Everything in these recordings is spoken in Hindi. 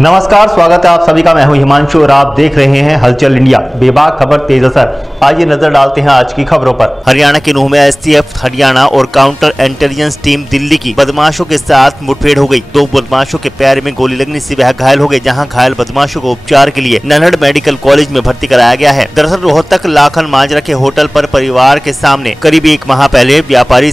नमस्कार, स्वागत है आप सभी का। मैं हूँ हिमांशु और आप देख रहे हैं हलचल इंडिया। बेबाक खबर तेज असर। आइए नज़र डालते हैं आज की खबरों पर। हरियाणा के नूह में एसटीएफ, हरियाणा और काउंटर इंटेलिजेंस टीम दिल्ली की बदमाशों के साथ मुठभेड़ हो गई। दो बदमाशों के पैर में गोली लगने से वह घायल हो गए, जहाँ घायल बदमाशों को उपचार के लिए ननहड़ मेडिकल कॉलेज में भर्ती कराया गया है। दरअसल रोहतक लाखन माजरा के होटल पर परिवार के सामने करीब एक माह पहले व्यापारी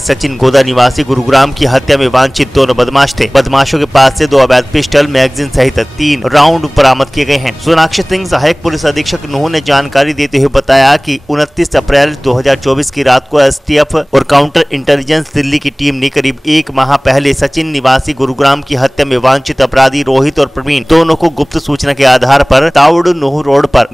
सचिन गोदा निवासी गुरुग्राम की हत्या में वांछित दोनों बदमाश थे। बदमाशों के पास ऐसी दो अवैध पिस्टल, मैगजीन सहित तीन राउंड बरामद किए गए हैं। सोनाक्षी सिंह, सहायक पुलिस अधीक्षक नूह ने जानकारी देते हुए बताया कि 29 अप्रैल 2024 की रात को एसटीएफ और काउंटर इंटेलिजेंस दिल्ली की टीम ने करीब एक माह पहले सचिन निवासी गुरुग्राम की हत्या में वांछित अपराधी, रोहित और प्रवीण दोनों को गुप्त सूचना के आधार पर ताउड नूह रोड पर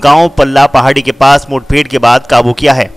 गाँव पल्ला पहाड़ी के पास मुठभेड़ के बाद काबू किया है।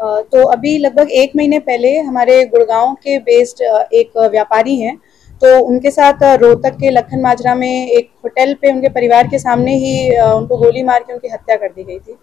तो अभी लगभग एक महीने पहले हमारे गुड़गांव के बेस्ड एक व्यापारी हैं तो उनके साथ रोहतक के लखन माजरा में एक होटल पे उनके परिवार के सामने ही उनको गोली मार के उनकी हत्या कर दी गई थी।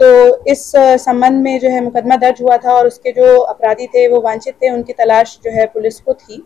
तो इस संबंध में जो है मुकदमा दर्ज हुआ था और उसके जो अपराधी थे, वो वांछित थे, उनकी तलाश जो है पुलिस को थी।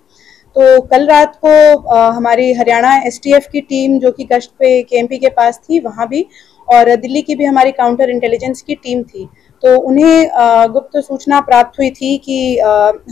तो कल रात को हमारी हरियाणा एसटीएफ की टीम जो कि गश्त पे केएमपी के पास थी, वहाँ भी और दिल्ली की भी हमारी काउंटर इंटेलिजेंस की टीम थी। तो उन्हें गुप्त सूचना प्राप्त हुई थी कि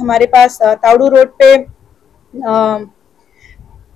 हमारे पास ताउडू रोड पे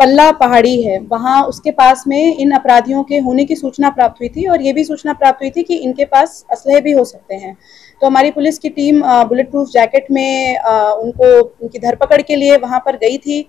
पल्ला पहाड़ी है। वहाँ उसके पास में इन अपराधियों के होने की सूचना प्राप्त हुई थी और ये भी सूचना प्राप्त हुई थी कि इनके पास असलहे भी हो सकते हैं। तो हमारी पुलिस की टीम बुलेट प्रूफ जैकेट में उनको उनकी धरपकड़ के लिए वहाँ पर गई थी।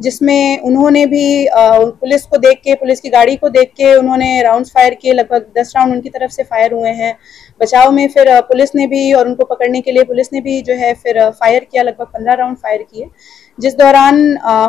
जिसमें उन्होंने भी पुलिस को देख के पुलिस की गाड़ी को देख के उन्होंने राउंड्स फायर किए लगभग दस राउंड उनकी तरफ़ से फायर हुए हैं। बचाव में फिर पुलिस ने भी और उनको पकड़ने के लिए पुलिस ने भी जो है फिर फायर किया लगभग पंद्रह राउंड फायर किए। जिस दौरान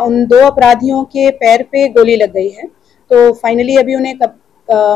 उन दो अपराधियों के पैर पे गोली लग गई है। तो फाइनली अभी उन्हें कब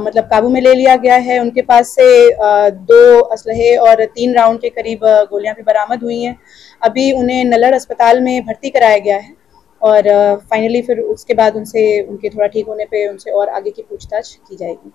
मतलब काबू में ले लिया गया है। उनके पास से आ, दो असलहे और तीन राउंड के करीब गोलियाँ भी बरामद हुई हैं। अभी उन्हें नलड़ अस्पताल में भर्ती कराया गया है। और फाइनली फिर उसके बाद उनसे उनके थोड़ा ठीक होने पे उनसे और आगे की पूछताछ की जाएगी।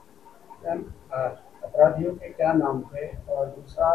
अपराधियों के क्या नाम थे? और दूसरा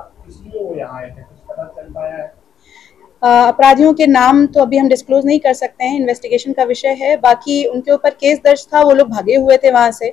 वो यहाँ आए थे? कुछ पता चल पाया है? अपराधियों के नाम तो अभी हम डिस्क्लोज नहीं कर सकते हैं इन्वेस्टिगेशन का विषय है। बाकी उनके ऊपर केस दर्ज था वो लोग भागे हुए थे वहाँ से।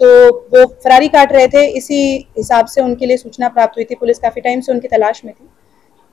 तो वो फरारी काट रहे थे इसी हिसाब से उनके लिए सूचना प्राप्त हुई थी। पुलिस काफ़ी टाइम से उनकी तलाश में थी।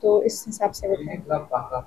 तो इस हिसाब से वो थे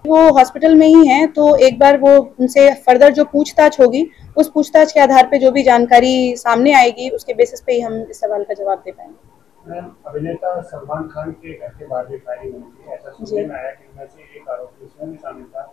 वो हॉस्पिटल में ही है तो एक बार वो उनसे फर्दर जो पूछताछ होगी उस पूछताछ के आधार पे जो भी जानकारी सामने आएगी उसके बेसिस पे ही हम इस सवाल का जवाब दे पाएँगे। अभिनेता सलमान खान के घर के बाहर भी फायरिंग हुई थी। ऐसा सुनने में आया कि उनमें से एक आरोपी उसमें भी शामिल था।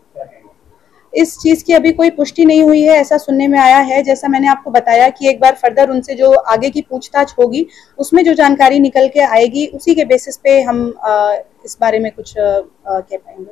इस चीज़ की अभी कोई पुष्टि नहीं हुई है ऐसा सुनने में आया है। जैसा मैंने आपको बताया कि एक बार फर्दर उनसे जो आगे की पूछताछ होगी उसमें जो जानकारी निकल के आएगी उसी के बेसिस पे हम आ, इस बारे में कुछ कह पाएँगे।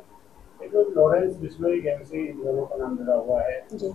जी।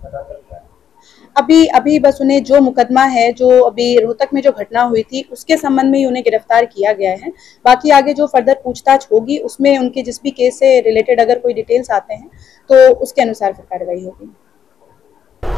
अभी अभी बस उन्हें जो मुकदमा है, जो अभी रोहतक में जो घटना हुई थी, उसके संबंध में उन्हें गिरफ़्तार किया गया है। बाकी आगे जो फर्दर पूछताछ होगी, उसमें उनके जिस भी केस से रिलेटेड अगर कोई डिटेल्स आते हैं तो उसके अनुसार फिर कार्रवाई होगी।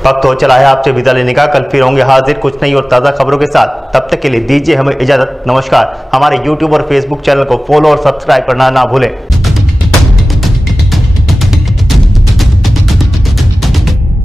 वक्त हो चला है आपसे विदा लेने का। कल फिर होंगे हाजिर कुछ नई और ताज़ा खबरों के साथ। तब तक के लिए दीजिए हमें इजाज़त। नमस्कार। हमारे यूट्यूब और फेसबुक चैनल को फॉलो और सब्सक्राइब करना ना भूलें।